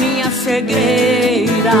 minha cegueira.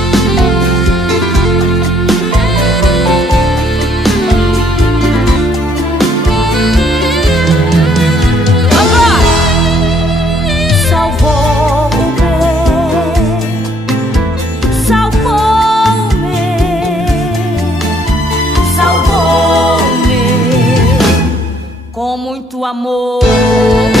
Amor.